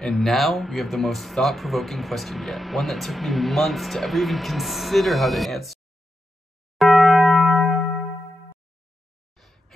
And now you have the most thought-provoking question yet, one that took me months to ever even consider how to answer.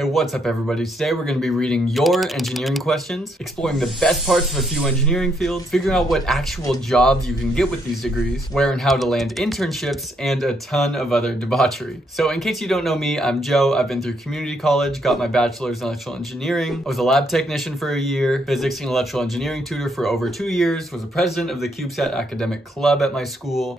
Hey, what's up everybody? Today we're going to be reading your engineering questions, exploring the best parts of a few engineering fields, figuring out what actual jobs you can get with these degrees, where and how to land internships, and a ton of other debauchery. So in case you don't know me, I'm Joe. I've been through community college, got my bachelor's in electrical engineering. I was a lab technician for a year, physics and electrical engineering tutor for over two years, was a president of the CubeSat academic club at my school,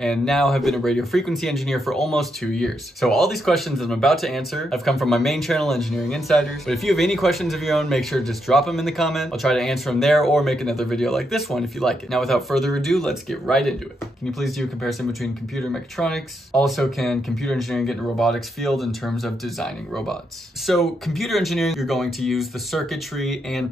and now have been a radio frequency engineer for almost two years. So all these questions that I'm about to answer have come from my main channel, Engineering Insiders. But if you have any questions of your own, make sure to just drop them in the comment. I'll try to answer them there or make another video like this one if you like it. Now, without further ado, let's get right into it. Can you please do a comparison between computer mechatronics? Also, can computer engineering get in robotics field in terms of designing robots? So computer engineering, you're going to use the circuitry and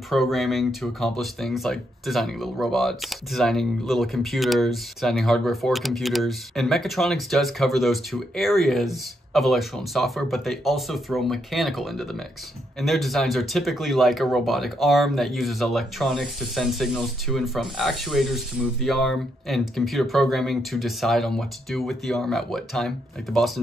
programming to accomplish things like designing little robots, designing little computers, designing hardware for computers. And mechatronics does cover those two areas, of electrical and software, but they also throw mechanical into the mix. And their designs are typically like a robotic arm that uses electronics to send signals to and from actuators to move the arm, and computer programming to decide on what to do with the arm at what time. Like the Boston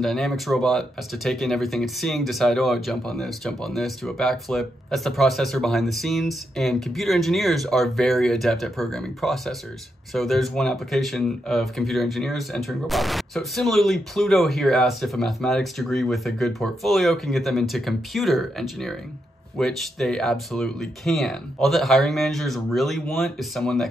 Dynamics robot has to take in everything it's seeing, decide, oh, jump on this, jump on this, do a backflip. That's the processor behind the scenes, and computer engineers are very adept at programming processors. So there's one application of computer engineers entering robotics. So similarly, Pluto here asked if a mathematics degree with a good portfolio can get them into computer engineering which they absolutely can. All that hiring managers really want is someone that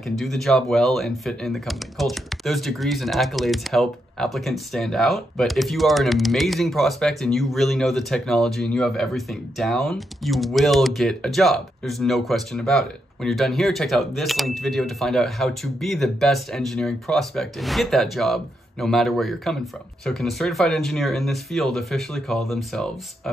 can do the job well and fit in the company culture. Those degrees and accolades help applicants stand out, but if you are an amazing prospect and you really know the technology and you have everything down, you will get a job. There's no question about it. When you're done here, check out this linked video to find out how to be the best engineering prospect and get that job no matter where you're coming from. So can a certified engineer in this field officially call themselves a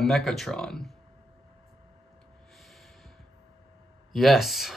mechatron? Yes.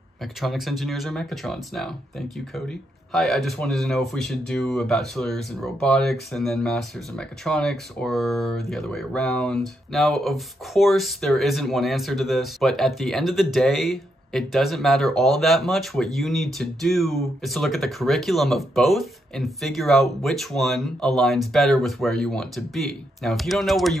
Mechatronics engineers are mechatrons now. Thank you, Cody. Hi, I just wanted to know if we should do a bachelor's in robotics and then master's in mechatronics or the other way around. Now, of course, there isn't one answer to this, but at the end of the day, it doesn't matter all that much. What you need to do is to look at the curriculum of both and figure out which one aligns better with where you want to be. Now, if you don't know where you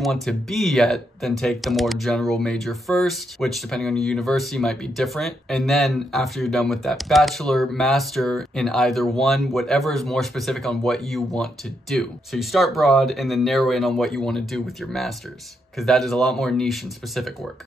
want to be yet, then take the more general major first, which depending on your university might be different. And then after you're done with that bachelor, master in either one, whatever is more specific on what you want to do. So you start broad and then narrow in on what you want to do with your master's because that is a lot more niche and specific work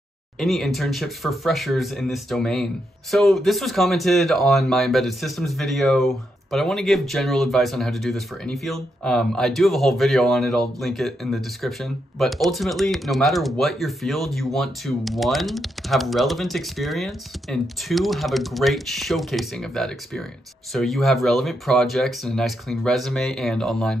any internships for freshers in this domain. So this was commented on my embedded systems video but I want to give general advice on how to do this for any field. Um, I do have a whole video on it, I'll link it in the description. But ultimately, no matter what your field, you want to one, have relevant experience, and two, have a great showcasing of that experience. So you have relevant projects and a nice clean resume and online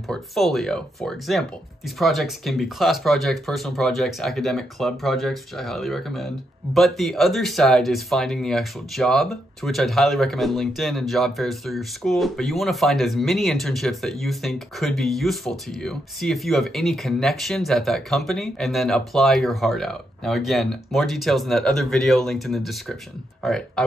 portfolio, for example. These projects can be class projects, personal projects, academic club projects, which I highly recommend. But the other side is finding the actual job, to which I'd highly recommend LinkedIn and job fairs through your school. But you want to find as many internships that you think could be useful to you. See if you have any connections at that company and then apply your heart out. Now again, more details in that other video linked in the description. All right, I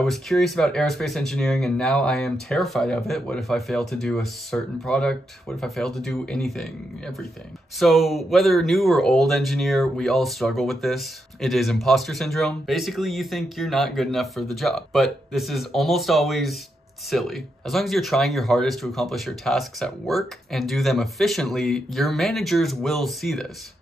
was curious about aerospace engineering and now I am terrified of it. What if I fail to do a certain product? What if I fail to do anything, everything? So whether new or old engineer, we all struggle with this. It is imposter syndrome. Basically, you think you're not good enough for the job, but this is almost always silly. As long as you're trying your hardest to accomplish your tasks at work and do them efficiently, your managers will see this.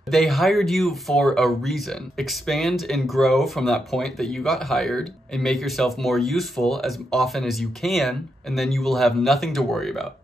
They hired you for a reason. Expand and grow from that point that you got hired and make yourself more useful as often as you can, and then you will have nothing to worry about.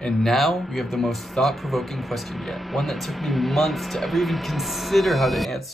And now you have the most thought-provoking question yet, one that took me months to ever even consider how to answer.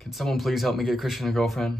Can someone please help me get Christian a girlfriend?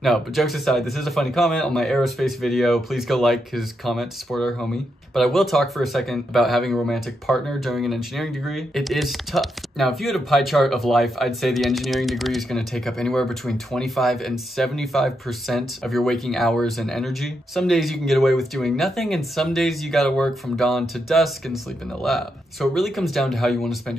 No, but jokes aside, this is a funny comment on my aerospace video. Please go like his comment to support our homie. But I will talk for a second about having a romantic partner during an engineering degree. It is tough. Now, if you had a pie chart of life, I'd say the engineering degree is going to take up anywhere between 25 and 75% of your waking hours and energy. Some days you can get away with doing nothing, and some days you got to work from dawn to dusk and sleep in the lab. So it really comes down to how you want to spend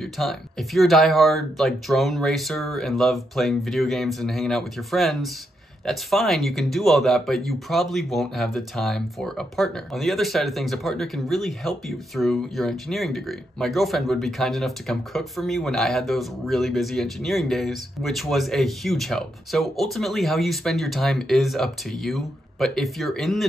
your time. If you're a diehard like drone racer and love playing video games and hanging out with your friends, that's fine, you can do all that, but you probably won't have the time for a partner. On the other side of things, a partner can really help you through your engineering degree. My girlfriend would be kind enough to come cook for me when I had those really busy engineering days, which was a huge help. So ultimately, how you spend your time is up to you. But if you're in the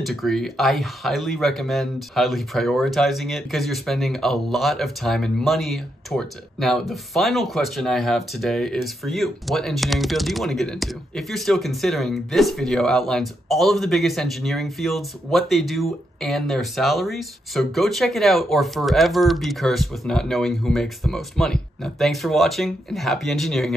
degree, I highly recommend highly prioritizing it because you're spending a lot of time and money towards it. Now, the final question I have today is for you. What engineering field do you want to get into? If you're still considering, this video outlines all of the biggest engineering fields, what they do, and their salaries. So go check it out or forever be cursed with not knowing who makes the most money. Now, thanks for watching and happy engineering,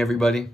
everybody.